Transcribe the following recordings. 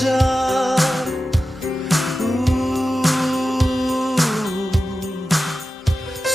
Uh,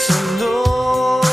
son dos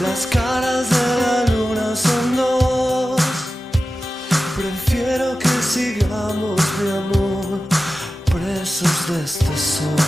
las caras de la luna, son dos. Prefiero que sigamos, mi amor, presos de este sol.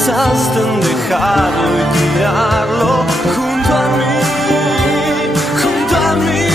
Pensaste en dejarlo y tirarlo junto a mí, junto a mí.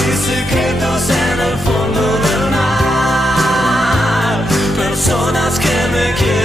Hay secretos en el fondo del mar, personas que me quieren.